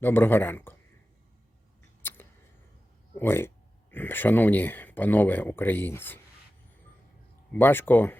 Доброго ранку. Ой, шановні панове українці, важко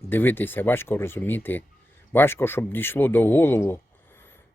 дивитися, важко розуміти, важко, щоб дійшло до голову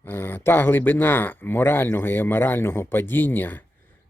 е, та глибина морального і аморального падіння,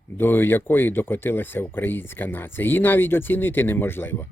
до якої докотилася українська нація. Її навіть оцінити неможливо.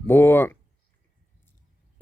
Бо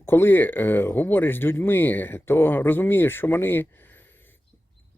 коли е, говориш з людьми, то розумієш, що вони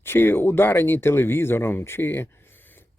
чи ударені телевізором, чи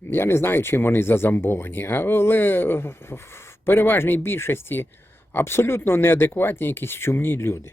я не знаю, чим вони зазамбовані, але в переважній більшості абсолютно неадекватні якісь чумні люди.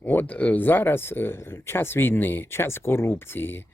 От е, зараз е, час війни, час корупції.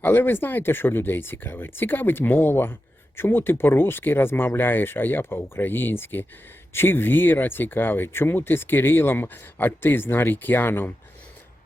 Але ви знаєте, що людей цікавить? Цікавить мова. Чому ти по-русски розмовляєш, а я по-українськи? Чи віра цікавить? Чому ти з Кирилом, а ти з Нарікяном?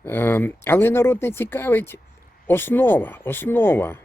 Ем, Але народ не цікавить основа, основа.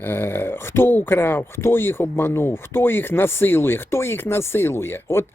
Е, Хто украв, хто їх обманув, хто їх насилує, хто їх насилує. От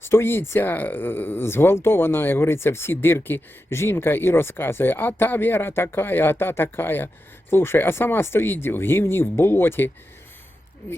стоїть ця е, зґвалтована, як говориться, всі дирки жінка і розказує, а та віра така, а та така. Слушай, а сама стоїть в гівні, в болоті.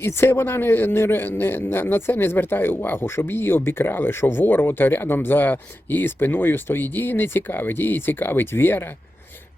І це вона не, не, не, на це не звертає увагу, щоб її обікрали, що вор от рядом за її спиною стоїть. Її не цікавить, її цікавить віра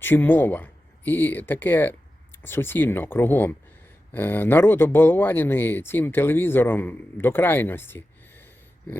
чи мова. І таке суцільно кругом. Е, Народ оболованений цим телевізором до крайності. Е,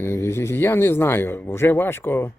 Я не знаю, вже важко.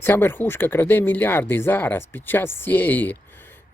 Ця верхушка краде мільярди зараз під час цієї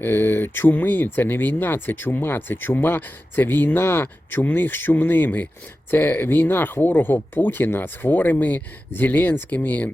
е, чуми. Це не війна, це чума, це чума, це війна чумних з чумними. Це війна хворого Путіна з хворими Зеленськими,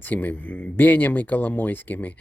цими Бенями Коломойськими.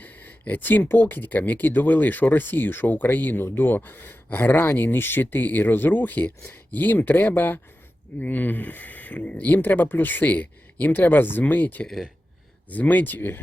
Е, Цим покидькам, які довели, що Росію, що Україну до грані нищети і розрухи, їм треба, їм треба плюси, їм треба змить, е, змить, е,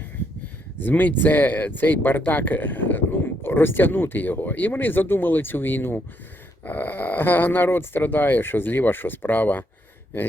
змить це, цей бардак, ну, розтягнути його. І вони задумали цю війну. А народ страдає, що зліва, що справа.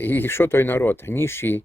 І що той народ? Ніщий.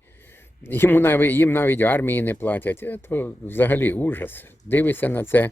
Йому навіть, їм навіть армії не платять. Це взагалі ужас. Дивися на це.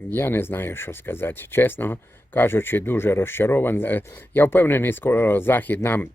Я не знаю, що сказати. Чесно кажучи, дуже розчарований. Е, Я впевнений, скоро Захід нам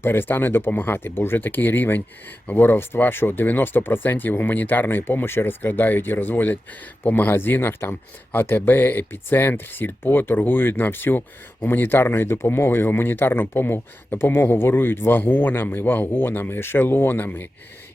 перестане допомагати, бо вже такий рівень воровства, що 90% гуманітарної допомоги розкрадають і розводять по магазинах, там АТБ, епіцентр, сільпо, торгують на всю гуманітарною допомогою. Гуманітарну допомогу, допомогу ворують вагонами, вагонами, ешелонами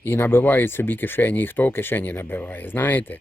і набивають собі кишені. І хто кишені набиває, знаєте?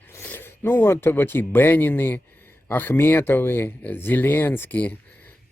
Ну, от оті Беніни, Ахметови, Зеленські,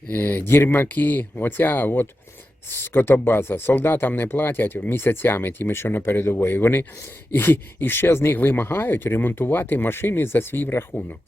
е, Дірмаки, оця от скотобаза. Солдатам не платять місяцями, тими, що на передової. Вони і, і ще з них вимагають ремонтувати машини за свій рахунок.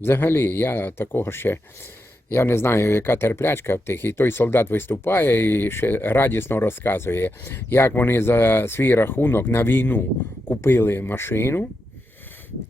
Взагалі, я такого ще. Я не знаю, яка терплячка в тих, і той солдат виступає і ще радісно розказує, як вони за свій рахунок на війну купили машину,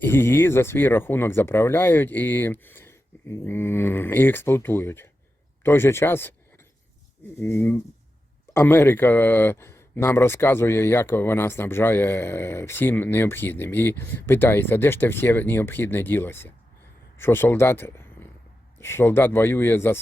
і її за свій рахунок заправляють і, і експлуатують. В той же час Америка е, нам розказує, як вона снабжає е, всім необхідним. І питається, де ж те все необхідне ділося? Що солдат, солдат воює за,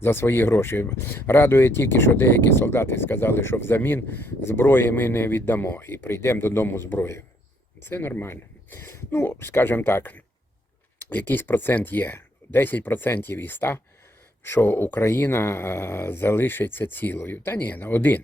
за свої гроші. Радує тільки, що деякі солдати сказали, що взамін зброї ми не віддамо і прийдемо додому зброєю. Це нормально. Ну, скажімо так, якийсь процент є. 10% із 100, що Україна е, залишиться цілою. Та ні, один.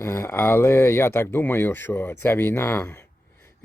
Е, Але я так думаю, що ця війна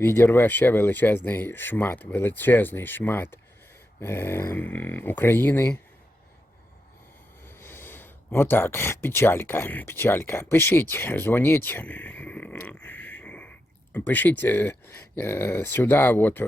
відірве ще величезний шмат, величезний шмат е, України. Отак, печалька, печалька. Пишіть, дзвоніть. Пишіть е, сюди, от,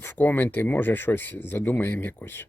в коменти, може щось задумаємо якусь,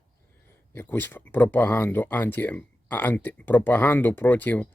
якусь пропаганду, анти, анти, пропаганду проти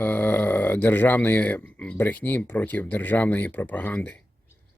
е, державної брехні, проти державної пропаганди.